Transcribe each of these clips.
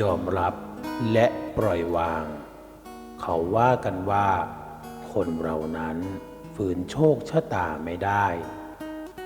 ยอมรับและปล่อยวาง เขาว่ากันว่า คนเรานั้นฝืนโชคชะตาไม่ได้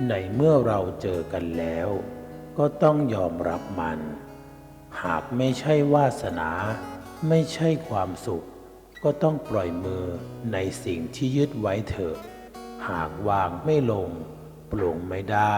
ในเมื่อเราเจอกันแล้ว ก็ต้องยอมรับมัน หากไม่ใช่วาสนา ไม่ใช่ความสุข ก็ต้องปล่อยมือในสิ่งที่ยึดไว้เถอะ หากวางไม่ลง ปลงไม่ได้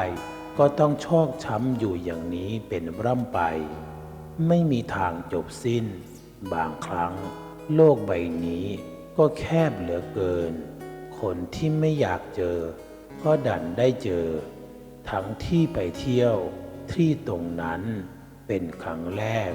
ก็ต้องชอกช้ำอยู่อย่างนี้เป็นร่ำไป ไม่มีทางจบสิ้น บางครั้ง โลกใบนี้ก็แคบเหลือเกิน คนที่ไม่อยากเจอ ก็ดันได้เจอ ทั้งที่ไปเที่ยวที่ตรงนั้นเป็นครั้งแรก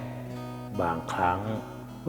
บางครั้ง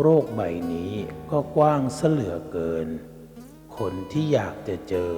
โรคใบนี้ก็กว้างเสเหลือเกิน คนที่อยากจะเจอ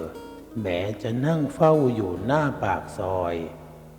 แม้จะนั่งเฝ้าอยู่หน้าปากซอย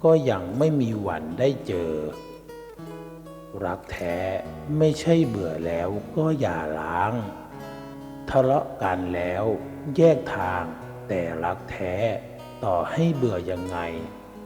ก็ยังไม่มีวันได้เจอ รักแท้ไม่ใช่เบื่อแล้วก็อย่าล้าง ทะเลาะกันแล้วแยกทางแต่รักแท้ต่อให้เบื่อยังไง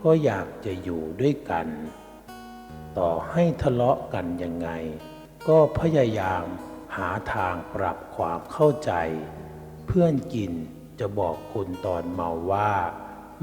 ก็อยากจะอยู่ด้วยกัน ต่อให้ทะเลาะกันยังไง ก็พยายามหาทางปรับความเข้าใจ เพื่อนกิน จะบอกคุณตอนเมาว่า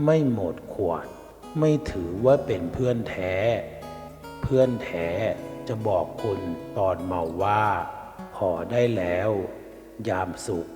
ไม่หมดขวด ไม่ถือว่าเป็นเพื่อนแท้ เพื่อนแท้จะบอกคุณตอนเมาว่า พอได้แล้ว ยามสุข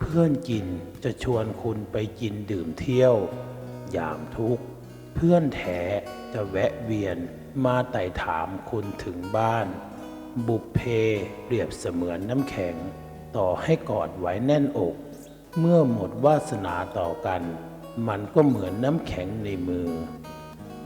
เพื่อนกินจะชวนคุณไปกินดื่มเที่ยว ยามทุกข์ เพื่อนแท้จะแวะเวียนมาไต่ถามคุณถึงบ้าน บุพเพเปรียบเสมือนน้ำแข็ง ต่อให้กอดไว้แน่นอก เมื่อหมดวาสนาต่อกัน มันก็เหมือนน้ำแข็งในมือ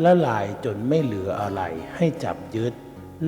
ละลายจนไม่เหลืออะไรให้จับยึด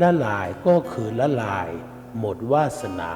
ละลายก็คือละลาย หมดวาสนา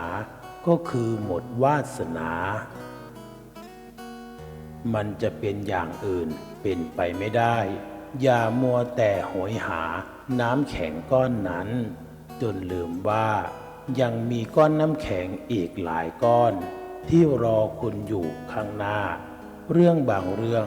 ก็คือหมดวาสนา มันจะเป็นอย่างอื่นเป็นไปไม่ได้ อย่ามัวแต่โหยหาน้ำแข็งก้อนนั้น จนลืมว่ายังมีก้อนน้ำแข็งอีกหลายก้อน ที่รอคุณอยู่ข้างหน้า เรื่องบางเรื่อง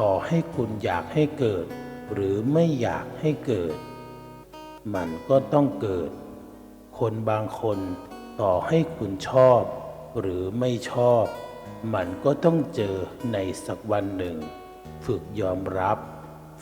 ต่อให้คุณอยากให้เกิด หรือไม่อยากให้เกิด มันก็ต้องเกิด คนบางคนต่อให้คุณชอบ หรือไม่ชอบ มันก็ต้องเจอในสักวันหนึ่ง ฝึกยอมรับ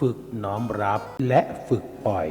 ฝึกน้อมรับและฝึกปล่อย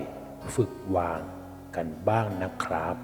ฝึกวางกันบ้างนะครับ